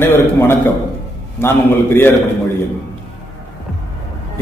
அனைவருக்கும் வணக்கம். நான் உங்கள் பெரியார் மொழிகள்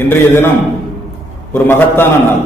இன்றைய தினம் ஒரு மகத்தான நாள்.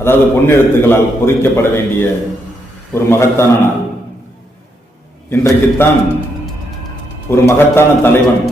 அதாவது பொன்னெழுத்துகளால் பொறிக்கப்பட வேண்டிய ஒரு மகத்தான நாள். இன்றைக்குத்தான் ஒரு மகத்தான தலைவன்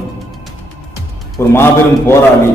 ஒரு மாபெரும் போராளி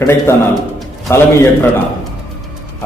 கிடைத்த நாள் தலைமையேற்ற நாள்.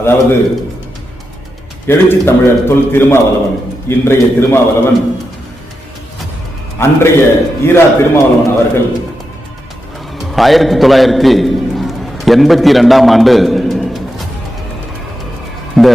அதாவது எழுச்சி தமிழர் தொல் திருமாவளவன் இன்றைய திருமாவளவன் அன்றைய ஈரா திருமாவளவன் அவர்கள் ஆயிரத்தி தொள்ளாயிரத்தி எண்பத்தி ரெண்டாம் ஆண்டு இந்த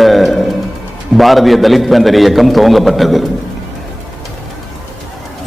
பாரதிய தலித் பேந்தர் இயக்கம் துவங்கப்பட்டது.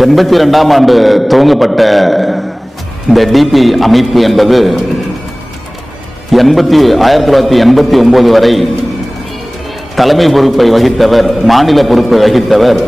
எண்பத்தி ரெண்டாம் ஆண்டு துவங்கப்பட்ட இந்த டிபி அமைப்பு என்பது எண்பத்தி ஆயிரத்தி தொள்ளாயிரத்தி எண்பத்தி ஒன்பது வரை தலைமை பொறுப்பை வகித்தவர் மாநில பொறுப்பை வகித்தவர்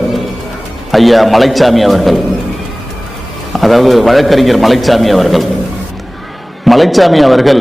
ஐயா மலைச்சாமி அவர்கள். அதாவது வழக்கறிஞர் மலைச்சாமி அவர்கள். மலைச்சாமி அவர்கள்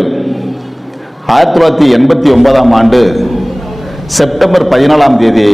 ஆயிரத்தி தொள்ளாயிரத்தி எண்பத்தி ஒன்பதாம் ஆண்டு செப்டம்பர் பதினாலாம் தேதி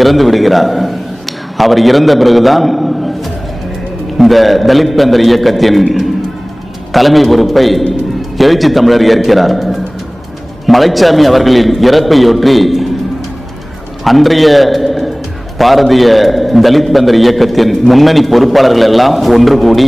இறந்து விடுகிறார். அவர் இறந்த பிறகுதான் இந்த தலித் பேந்தர் இயக்கத்தின் தலைமை பொறுப்பை எழுச்சி தமிழர் ஏற்கிறார். மலைச்சாமி அவர்களின் இறப்பையொற்றி அன்றைய பாரதிய தலித் பந்தர் இயக்கத்தின் முன்னணி பொறுப்பாளர்கள் எல்லாம் ஒன்று கூடி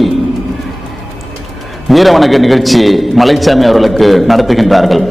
வீரவணக்க நிகழ்ச்சி மலைச்சாமி அவர்களுக்கு நடத்துகின்றார்கள்.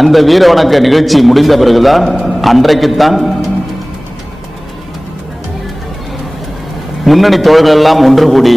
அந்த வீரவணக்க நிகழ்ச்சி முடிந்த பிறகுதான் அன்றைக்குத்தான் முன்னணி தோழர்கள் எல்லாம் ஒன்று கூடி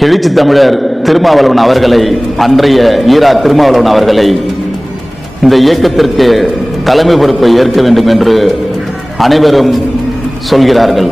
எழுச்சி தமிழர் திருமாவளவன் அவர்களை அன்றைய ஈரா திருமாவளவன் அவர்களை இந்த இயக்கத்திற்கு தலைமை பொறுப்பை ஏற்க வேண்டும் என்று அனைவரும் சொல்கிறார்கள்.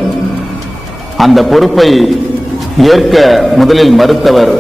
அந்த பொறுப்பை ஏற்க முதலில் மறுத்தவர்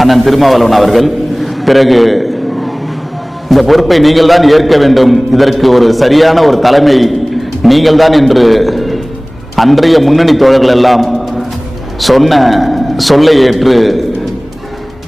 அண்ணன் திருமாவளவன் அவர்கள். பிறகு இந்த பொறுப்பை நீங்கள் தான் ஏற்க வேண்டும். இதற்கு ஒரு சரியான ஒரு தலைமை நீங்கள் தான் என்று அன்றைய முன்னணி தோழர்கள் எல்லாம் சொன்ன சொல்லை ஏற்று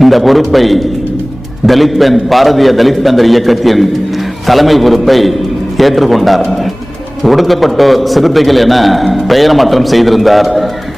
இந்த பொறுப்பை தலித் பெண் பாரதிய தலித் பேந்தர் இயக்கத்தின் தலைமை பொறுப்பை ஏற்றுக்கொண்டார். ஒடுக்கப்பட்டோர் சிறுத்தைகள் என பெயர் மாற்றம் செய்திருந்தார்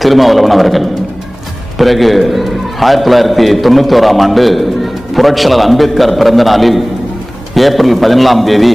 திருமாவளவன் அவர்கள். பிறகு ஆயிரத்தி தொள்ளாயிரத்தி தொண்ணூத்தோராம் ஆண்டு புரட்சியாளர் அம்பேத்கர் பிறந்த நாளில் ஏப்ரல் பதினேழாம் தேதி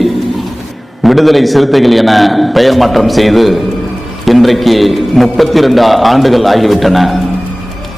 விடுதலை சிறுத்தைகள் என பெயர் மாற்றம் செய்து இன்றைக்கு முப்பத்தி ரெண்டு ஆண்டுகள் ஆகிவிட்டன.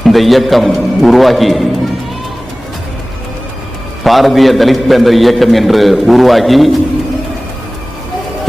இந்த இயக்கம் உருவாகி பாரதிய தலித் பேந்தர் இயக்கம் என்று உருவாகி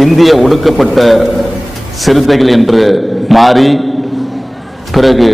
இந்திய ஒடுக்கப்பட்ட சிறுத்தைகள் என்று மாறி பிறகு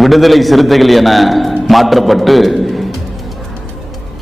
விடுதலை சிறுத்தைகள் என மாற்றப்பட்டு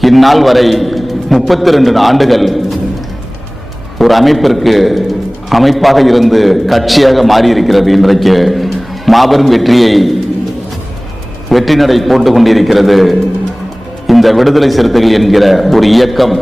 இந்நாள் வரை முப்பத்தி ரெண்டு ஆண்டுகள் ஒரு அமைப்பிற்கு அமைப்பாக இருந்து கட்சியாக மாறியிருக்கிறது. இன்றைக்கு மாபெரும் வெற்றியை வெற்றி நடை போட்டுக் கொண்டிருக்கிறது. இந்த விடுதலை சிறுத்தைகள் என்கிற ஒரு இயக்கம்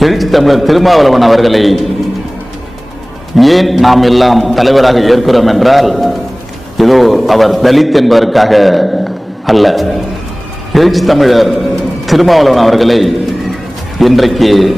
எழுச்சி தமிழர் திருமாவளவன் அவர்களை ஏன் நாம் எல்லாம் தலைவராக ஏற்கிறோம் என்றால் ஏதோ அவர் தலித் என்பதற்காக அல்ல. எழுச்சி தமிழர் திருமாவளவன் அவர்களை இன்றைக்கு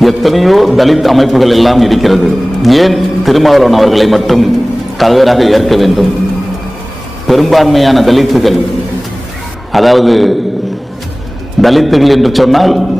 எத்தனையோ தலித் அமைப்புகள் எல்லாம் இருக்கிறது. ஏன் திருமாவளவன் அவர்களை மட்டும் தலைவராக ஏற்க வேண்டும்? பெரும்பான்மையான தலித்துகள் அதாவது தலித்துகள் என்று சொன்னால்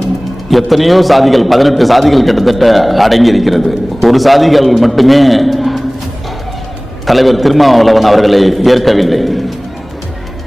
எத்தனையோ சாதிகள் பதினெட்டு சாதிகள் கிட்டத்தட்ட அடங்கி இருக்கிறது ஒரு சாதிகள் மட்டுமே தலைவர் திருமாவளவன் அவர்களை ஏற்கவில்லை.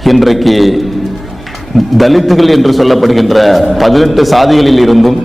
இன்றைக்கு தலித்துகள் என்று சொல்லப்படுகின்ற பதினெட்டு சாதிகளில் இருந்தும்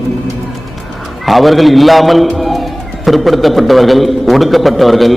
அவர்கள் இல்லாமல் பிற்படுத்தப்பட்டவர்கள் ஒடுக்கப்பட்டவர்கள்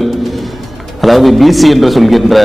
அதாவது பிசி என்று சொல்கின்ற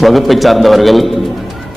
வகுப்பை சார்ந்தவர்கள்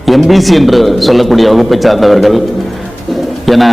எம்பிசி என்று சொல்லக்கூடிய வகுப்பை சார்ந்தவர்கள் என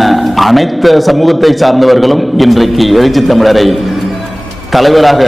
அனைத்து சமூகத்தை சார்ந்தவர்களும் இன்றைக்கு எழுச்சி தமிழரை தலைவராக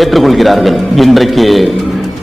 ஏற்றுக்கொள்கிறார்கள். இன்றைக்கு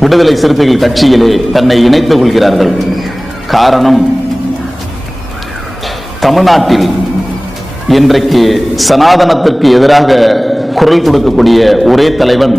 விடுதலை சிறுத்தைகள் கட்சியிலே தன்னை இணைத்துக் கொள்கிறார்கள். காரணம் தமிழ்நாட்டில் இன்றைக்கு சனாதனத்திற்கு எதிராக குரல் கொடுக்கக்கூடிய ஒரே தலைவன்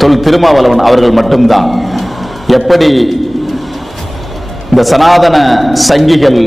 தொல் திருமாவளவன் அவர்கள் மட்டும்தான். எப்படி இந்த சனாதன சங்கிகள்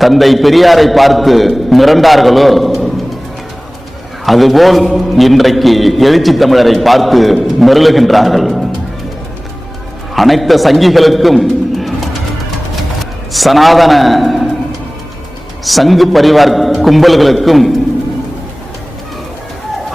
தந்தை பெரியாரை பார்த்து மிரண்டார்களோ? அதுபோல் இன்றைக்கு எழுச்சி தமிழரை பார்த்து மிரளுகின்றார்கள். அனைத்து சங்கிகளுக்கும் சனாதன சங்கு பரிவார் கும்பல்களுக்கும்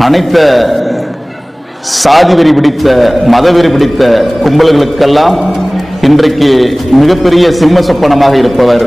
அனைத்த சாதி வெறி பிடித்த மதவெறி பிடித்த கும்பல்களுக்கெல்லாம் இன்றைக்கு மிகப்பெரிய சிம்ம சொப்பனமாக இருப்பவர்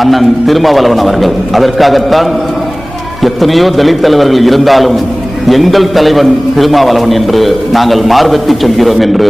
அண்ணன் திருமாவளவன் அவர்கள். அதற்காகத்தான் எத்தனையோ தலித் தலைவர்கள் இருந்தாலும் எங்கள் தலைவன் திருமாவளவன் என்று நாங்கள் மார்பற்றி சொல்கிறோம் என்று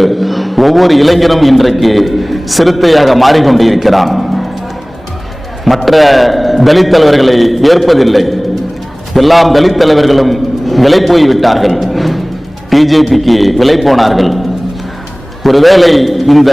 ஒவ்வொரு இளைஞனும் இன்றைக்கு சிறுத்தையாக மாறிக்கொண்டிருக்கிறான் மற்ற தலித் தலைவர்களை ஏற்பதில்லை. எல்லாம் தலித் தலைவர்களும் விலை போய் விட்டார்கள். பிஜேபிக்கு விலை போனார்கள். ஒருவேளை இந்த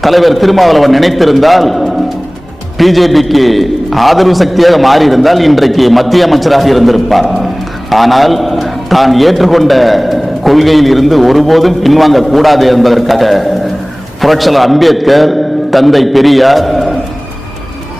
தலைவர் திருமாவளவன் நினைத்திருந்தால் பிஜேபிக்கு ஆதரவு சக்தியாக மாறியிருந்தால் இன்றைக்கு மத்திய அமைச்சராக இருந்திருப்பார். ஆனால் தான் ஏற்றுக்கொண்ட கொள்கையில் இருந்து ஒருபோதும் பின்வாங்க கூடாது என்பதற்காக புரட்சலர் அம்பேத்கர் தந்தை பெரியார்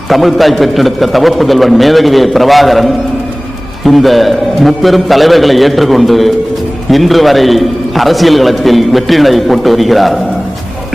தமிழ்தாய் பெற்றெடுத்த தவப்புதல்வன் மேதகவே பிரபாகரன் இந்த முப்பெரும் தலைவர்களை ஏற்றுக்கொண்டு இன்று வரை அரசியல் களத்தில் வெற்றி நடை போட்டு வருகிறார்.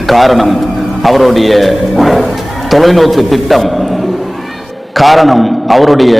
காரணம் அவருடைய தொலைநோக்கு திட்டம். காரணம் அவருடைய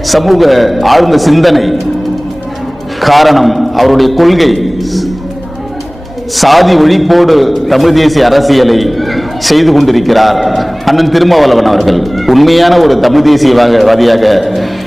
சமூக ஆழ்ந்த சிந்தனை. காரணம் அவருடைய கொள்கை. சாதி ஒழிப்போடு தமிழ் தேசிய அரசியலை செய்து கொண்டிருக்கிறார் அண்ணன் திருமாவளவன் அவர்கள். உண்மையான ஒரு தமிழ் தேசியவாதியாக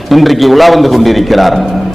இன்றைக்கு உலா வந்து கொண்டிருக்கிறார்.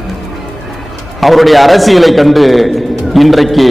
அவருடைய அரசியலை கண்டு இன்றைக்கு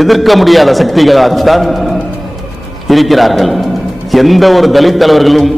எதிர்க்க முடியாத சக்திகளாகத்தான் இருக்கிறார்கள். எந்த ஒரு தலித் தலைவர்களும்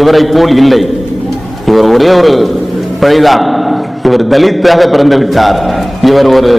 இவரை போல் இல்லை. இவர் ஒரே ஒரு பிழைதான். இவர் தலித்தாக பிறந்து விட்டார். இவர் ஒரு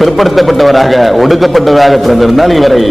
பிற்படுத்தப்பட்டவராக ஒடுக்கப்பட்டவராக பிறந்திருந்தால் இவரை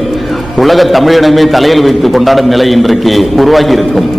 உலக தமிழனமே தலையில் வைத்து கொண்டாடும் நிலை இன்றைக்கு உருவாகி இருக்கும்.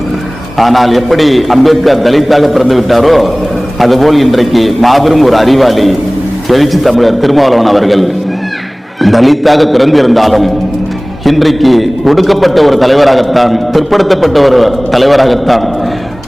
ஆனால் எப்படி அம்பேத்கர் தலித்தாக பிறந்து விட்டாரோ அதுபோல் இன்றைக்கு மாபெரும் ஒரு அறிவாளி எழுச்சி தமிழர் திருமாவளவன் அவர்கள் தலித்தாக பிறந்திருந்தாலும் இன்றைக்கு ஒடுக்கப்பட்ட ஒரு தலைவராகத்தான் பிற்படுத்தப்பட்ட ஒரு தலைவராகத்தான்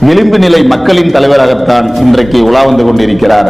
விளிம்பு நிலை மக்களின் தலைவராகத்தான் இன்றைக்கு உலா வந்து கொண்டிருக்கிறார்.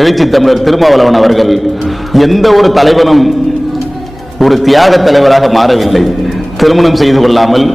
எழுச்சி தமிழர் திருமாவளவன் அவர்கள் எந்த ஒரு தலைவனும் ஒரு தியாக தலைவராக மாறவில்லை. திருமணம் செய்து கொள்ளாமல்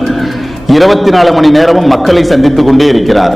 இருபத்தி நாலு மணி நேரமும் மக்களை சந்தித்துக் கொண்டே இருக்கிறார்.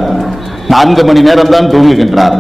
நான்கு மணி நேரம் தான் தூங்குகின்றார்.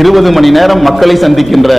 இருபது மணி நேரம் மக்களை சந்திக்கின்ற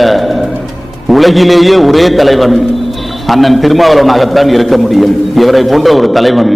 உலகிலேயே ஒரே தலைவன் அண்ணன் திருமாவளவனாகத்தான் இருக்க முடியும். இவரை போன்ற ஒரு தலைவன்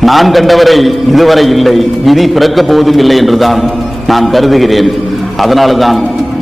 நான் கண்டவரை இதுவரை இல்லை. இனி பிறக்க போவதும் இல்லை என்றுதான் நான் கருதுகிறேன். அதனால்தான்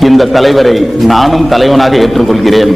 இந்த தலைவரை நானும் தலைவனாக ஏற்றுக்கொள்கிறேன்.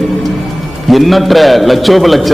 எண்ணற்ற லட்சோப லட்ச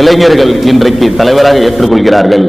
இளைஞர்கள் இன்றைக்கு தலைவராக ஏற்றுக்கொள்கிறார்கள்.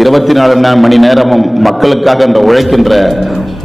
இருபத்தி நாலு மணி நேரமும் மக்களுக்காக என்ற உழைக்கின்ற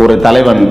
ஒரு தலைவன்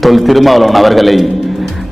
தொல் திருமாவளவன் அவர்களை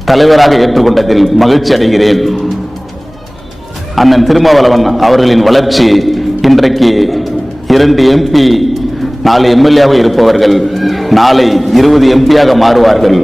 தலைவராக ஏற்றுக்கொண்டதில் மகிழ்ச்சி அடைகிறேன். அண்ணன் திருமாவளவன் அவர்களின் வளர்ச்சி இன்றைக்கு இரண்டு எம்பி நாலு எம்எல்ஏவாக இருப்பவர்கள் நாளை இருபது எம்பியாக மாறுவார்கள்.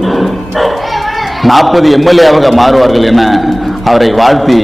நாற்பது எம்எல்ஏவாக மாறுவார்கள் என அவரை வாழ்த்தி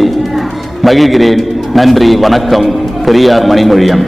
மகிழ்கிறேன். நன்றி வணக்கம் பெரியார் மணிமொழியன்